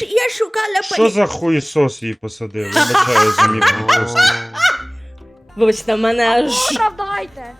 Я шукала Що за хуєсос її посадив? Вибачаю за мій просто. Вибачте, мене аж... Автограф дайте!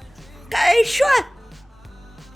Ка- Що?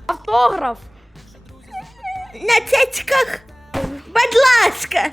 Автограф! На цяцьках? Будь ласка!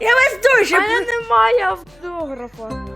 Я вас У дуже мене б- немає автографа.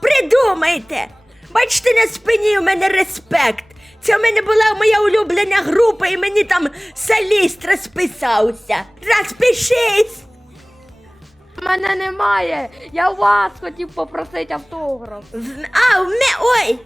придумайте! Бачите, на спині у мене респект. Це в мене була моя улюблена група, і мені там соліст розписався. Розпишись! Мене немає. Я вас хотів попросити автограф. В- А, в мене. Ой!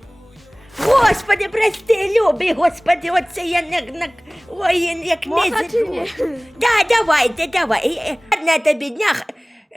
Господи, прости, любий, господи, оце я не, не ой, як не Можна чи ні? зроблю. Да, давайте, давай. Е, Одна тобі дня, х-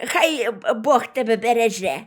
хай Бог тебе береже.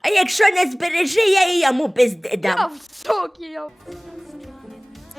А якщо не збереже, я і йому пизди Я в шокі. Я...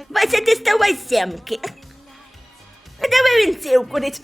Вася, ти ставай сімки. Давай він ців курить.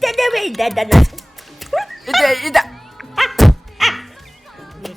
Та давай йде до нас. Іде, іде.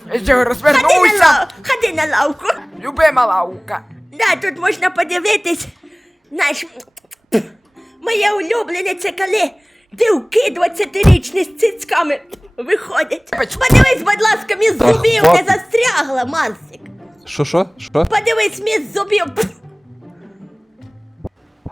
Ще Ходи на, розвернуйся! лав... Ходи на лавку. Любима лаука. Да, тут можна подивитись. Знаєш, моє улюблене це коли дівки 20-річні з цицьками виходять. Подивись, будь ласка, Та зубів не застрягла, Марсик. Що, що? Що? Подивись, між зубів.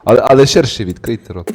Але, але ширше відкрийте рот.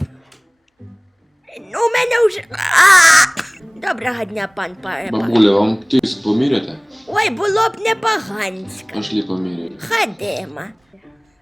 Ну, у мене вже. А! Доброго дня, пан па- па. Бабуля, вам тиск поміряти? Ой, було б непогансько. Пошли поміряємо. Ходимо.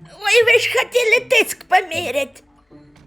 Ой, ви ж хотіли тиск поміряти.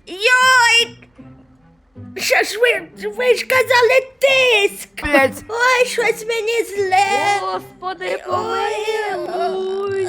Йой! Що ж ви, ви ж казали тиск? Блять. Ой, щось мені зле. Господи, помилуй.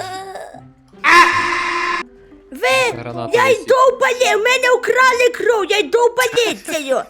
Ви, Граната я йду в в мене украли кров, я йду в поліцію.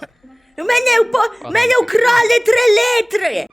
В мене, в по- в мене украли три літри.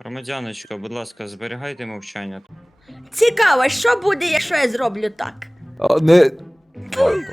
Громадяночка, будь ласка, зберігайте мовчання. Цікаво, що буде, якщо я зроблю так? А, не. Ой,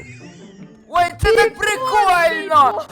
це так прикольно!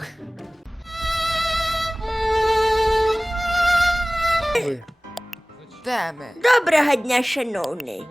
Де ми? Доброго дня, шановний.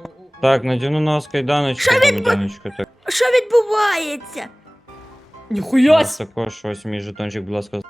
Так, надіну на вас кайданочку, Що він бу- громадяночка. Так, Що відбувається? Ніхуя також ось мій жетончик, будь ласка.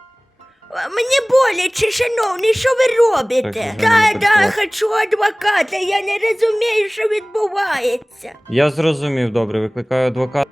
Мені боляче, шановний, що ви робите? Так, Да, Євгеній, да, прикол. хочу адвоката, я не розумію, що відбувається. Я зрозумів, добре, викликаю адвоката.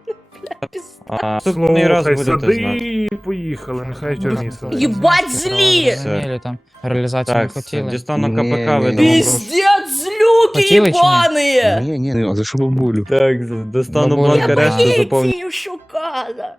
А, наступний раз Слухай, будете сади знати. і поїхали, нехай чорні. Єбать злі! Розуміли, там реалізацію не Так, хотіли. дістану Ні, КПК, ні, видамо. ні. Піздець, злюки Хотіли чи ні? єбані! Ні, ні, ні, а за що бабулю? Так, достану Бабуля. бланк Я арешту, заповню. поліцію шукала.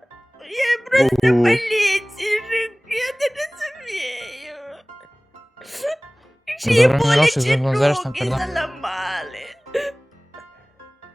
Я просто Ого. поліцію шукала, я не Чи боляче руки заламали.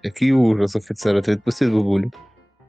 Який ужас, офіцера, ти відпустив бабулю.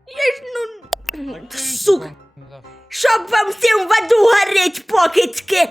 Я ж ну... Сука, щоб вам всім в аду горить покидьки.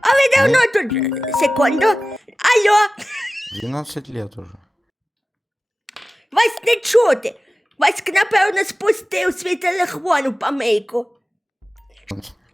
А ви давно тут? Секунду. Алло, 12 лет уже. вас не чути. Вас, напевно, спустив свій телефон у помийку.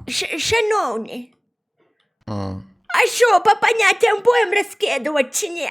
Ш- Шановні, А, а що, по поняттям будемо розкидувати чи ні?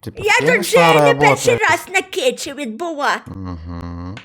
типа, Я тут вже не перший раз на кичі відбула. Мгм.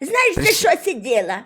Знаєш, за що сиділа?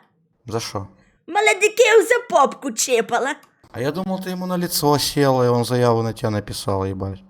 За что? Молодиків за попку чіпала. А я думал, ты ему на лицо села, и он заяву на тебя написал, ебать.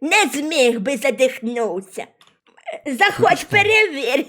Не зміг би задихнувся. Заходь, перевір.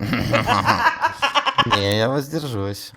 Не, я воздержусь.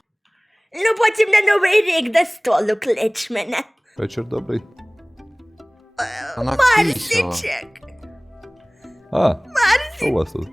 Ну потім на новий рік до столу клич мене. Вечір добрий. Она кисела. Марсичек. А, що у вас тут?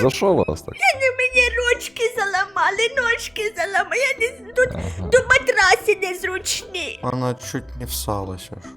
За що вас так? Вони мені ручки заламали, ножки заламали. Я не з- тут Ага. до матраси незручні. Она чуть не всалась аж.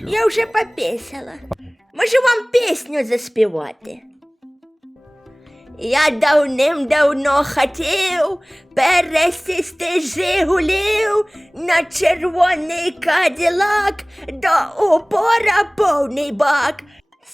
Йо. Я вже пописала. Можу вам пісню заспівати. Я давним-давно хотів пересісти Жигулів на червоний каділак, до упора повний бак.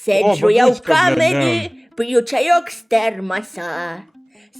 Сиджу я в бабуська, камені, п'ю чайок з термоса.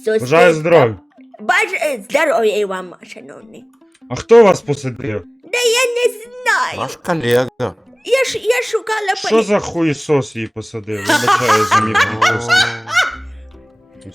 Бажаю здоров'я. Баж... е, Здоров'я і вам, шановний. А хто вас посадив? Да я не знаю. Наш коллега. Я ж я шукала Що за хуїсос її посадив? Вибачаю за мій пропуск.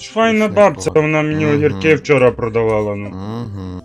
Файна бабця, вона мені Мгм. огірки вчора продавала, ну. Угу.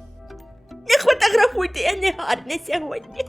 Не фотографуйте, я не гарна сьогодні.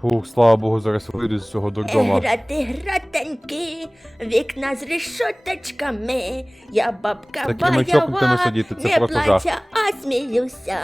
Фух, слава Богу, зараз вийду з цього дурдома. Грати гратеньки, вікна з решоточками. Я бабка такими баява, сидіти, це не просто жах. плача, а сміюся.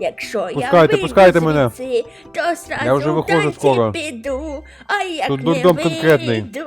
Якщо Пускайте, я вийду пускайте мене. звідси, то сразу Я вже в виходжу танці скоро. піду. А як Тут не дурдом конкретний. вийду,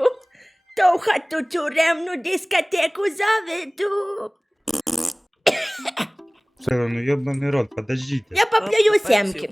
то в хату тюремну дискотеку заведу. Це ну йобаний рот, подождіть. Я поплюю семки.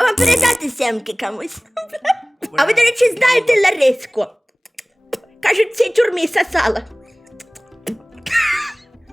Вам передати семки комусь. А ви, до речі, знаєте Лариску? Кажуть, в цій тюрмі сосала.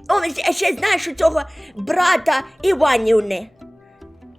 О, я ще знаєш у цього брата Іванівни,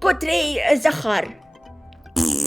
котрий е, Захар.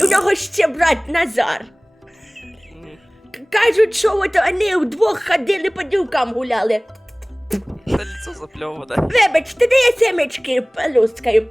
У нього ще брат Назар. Кажуть, що от вони вдвох ходили по дівкам гуляли. Лицо запльоване. Вибачте, де я семечки полускаю.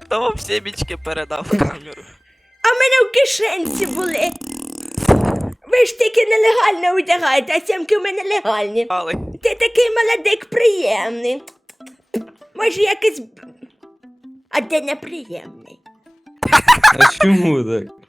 Хто вам семечки передав камеру? А в мене в кишенці були. Ви ж тільки нелегально одягаєте, а сімки в мене легальні. Але Ти такий молодик приємний. Може, якийсь. А де неприємний? А чому так?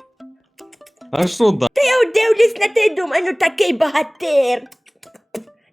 А що да? Та я дивлюсь на те і думаю, ну такий багатир.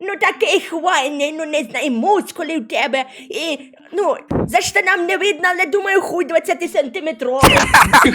Ну такий хвайний, ну не знаю, мускулів в тебе. І, ну, за штанам не видно, але думаю, хуй 20 сантиметровий.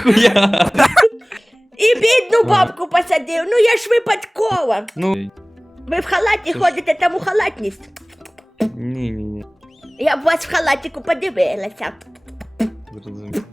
Хуя? І бідну бабку посадив. Ну я ж випадково. Ну, Ви в халаті ходите, там у халатність. ні, ні, ні. Я б вас в халатику подивилася. Зрозумів.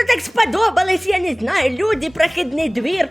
А мені то так сподобалось, я не знаю, люди, прохідний двір,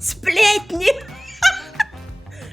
сплетні.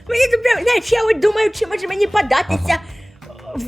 Мені прям, знаєш, я от думаю, чи може мені податися в,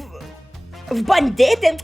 в бандити.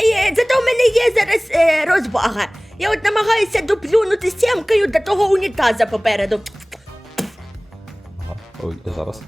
І, зато в мене є зараз е, розвага. Я от намагаюся доплюнути сімкою до того унітаза попереду. Ой, зараз.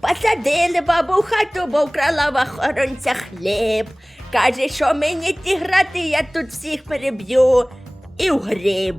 Посадили бабу в хату, бо вкрала в охоронця хліб. Каже, що мені ті грати, я тут всіх переб'ю і в гриб.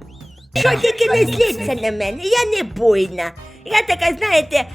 Що тільки не зліться на мене, я не буйна. Я така, знаєте,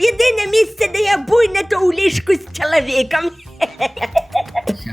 єдине місце, де я буйна, то у ліжку з чоловіком.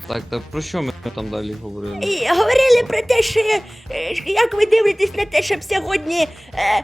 Так, так про що ми там далі говорили? І говорили про те, що е, як ви дивитесь на те, щоб сьогодні е,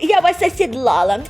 я вас осідлала.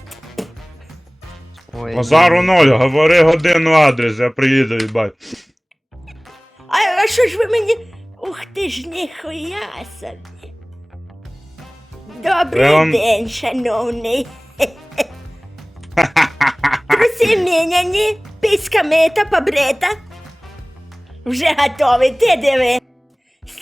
Ой, Базару ноль, говори годину адрес, я приїду, їбать. А, а що ж ви мені. Ух ти ж ніхуя собі. Добрий вам- день, шановний. Труси міняні, піська мита, побрита. Вже готовий, ти диви.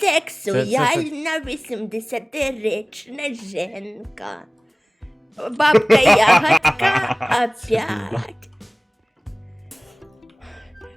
Сексуальна 80-річна жінка. Бабка ягодка опять.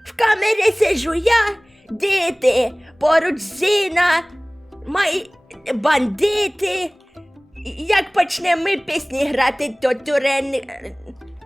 В камері сижу я, діти, поруч зіна, мої бандити. Як почнемо ми пісні грати, то турен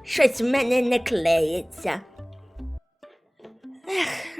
щось в мене не клеїться. Ех,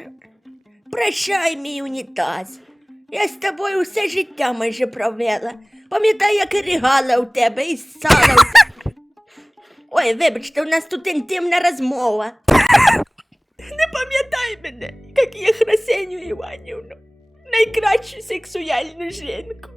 прощай, мій унітаз. Я з тобою все життя майже провела. Пам'ятаю, як ригала у тебе і тебе. Ой, вибачте, у нас тут інтимна розмова. Не пам'ятай мене, як я Храсеню Іванівну, найкращу сексуальну жінку.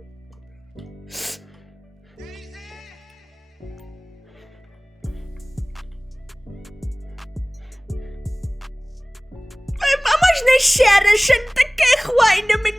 Ой, А можна ще раз, що таке хвайне мені.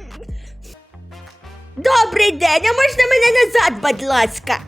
Добрий день, а можна мене назад, будь ласка?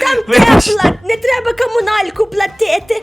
Там тепло, не треба комунальку платити.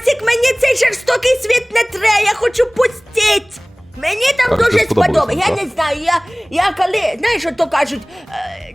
Марсик, мені цей жорстокий світ не треба, я хочу пустіть. Мені там Так, дуже сподобалось. Я так? не знаю, я, я коли, знаєш, що то кажуть, е,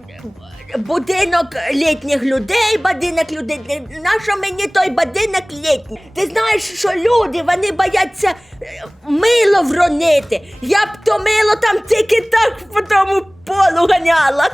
будинок літніх людей, будинок людей. Нащо мені той будинок літній? Ти знаєш, що люди вони бояться е, мило вронити. Я б то мило там тільки так по тому полу ганяла.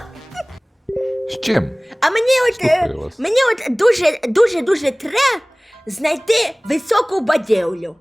З чим? А мені от, е, Слухаю вас. мені от дуже, дуже, дуже треба знайти високу бадівлю.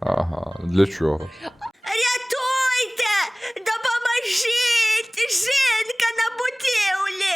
Ага, для чого? Рятуйте! Допоможіть! Жінка на будівлі!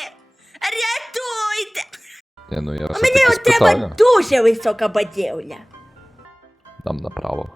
Рятуйте! Ні, ну я Мені все-таки от треба спитаю. дуже висока будівля. Нам направо.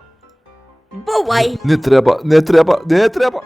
Бувай! Не треба, не треба, не треба.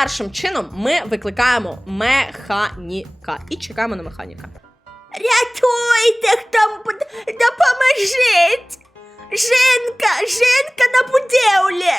Першим чином ми викликаємо механіка і чекаємо на механіка. Рятуйте! Хто? Допоможіть! Жінка! Жінка на будівлі!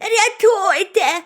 Рятуйте!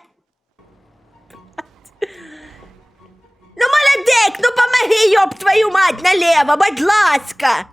Ну, молодець, ну помоги, йоб твою мать, налево, будь ласка!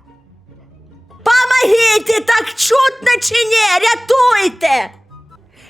Помогите, так чутно чи ні? Рятуйте!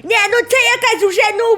Ні, ну це якась уже, ну,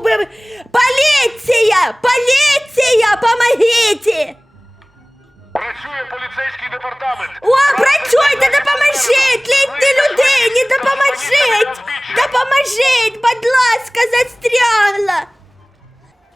поліція! Поліція, помогите! О, працюйте, допоможіть! Літній людині, допоможіть! Допоможіть, будь ласка, застрягла!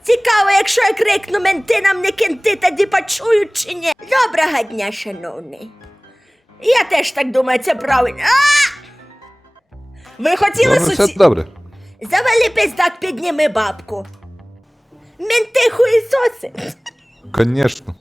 Цікаво, якщо я крикну менти нам не кінти, тоді почують чи ні. Доброго дня, шановний. Я теж так думаю, це правильно. А! Ви хотіли Добре, все добре. Завали пиздак, підніми бабку. Менти хуєсоси. Конечно.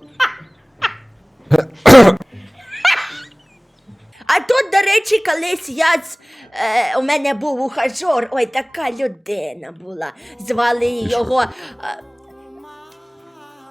А тут, до речі, колись я з, е, у мене був ухажор, ой, така людина була. Звали його е,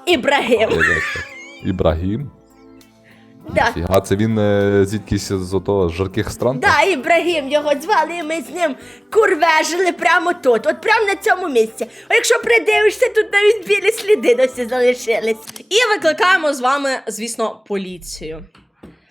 Ібрагим. Ібрагім. Да. А це він е, звідкись з ото з жарких стран? Да, Ібрагим його звали, і ми з ним курвежили прямо тут, от прямо на цьому місці. А якщо придивишся, тут навіть білі сліди досі залишились. І викликаємо з вами, звісно, поліцію.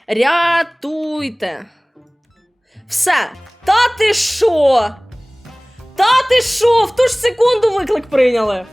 Рятуйте. Все. Та ти що? Та ти що? В ту ж секунду виклик прийняли.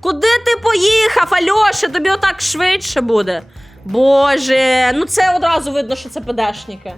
Куди ти поїхав, Альоша? Тобі отак швидше буде. Боже, ну це одразу видно, що це ПДшники.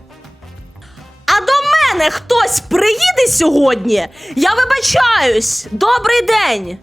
А до мене хтось приїде сьогодні? Я вибачаюсь. Добрий день.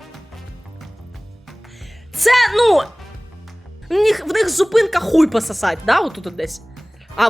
Це, ну, в них, в них зупинка хуй пососать, да, отут от десь. А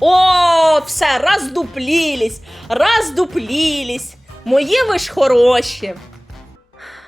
О, все, роздуплілись, роздуплілись. Мої ви ж хороші.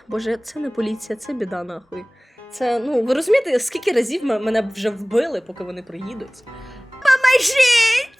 Боже, це не поліція, це біда нахуй. Це, ну, ви розумієте, скільки разів мене вже вбили, поки вони приїдуть? Поможіть!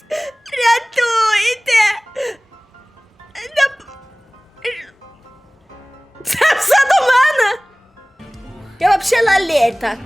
Рятуйте! Це все до мене! Я вообще лалета.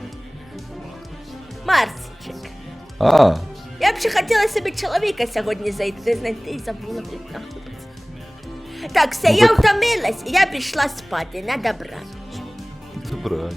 Марсичек. А, Я ще хотіла собі чоловіка сьогодні зайти, знайти і забула блін, нахуй. Так, все, Ну, я втомилась, я пішла спати на добра. добре.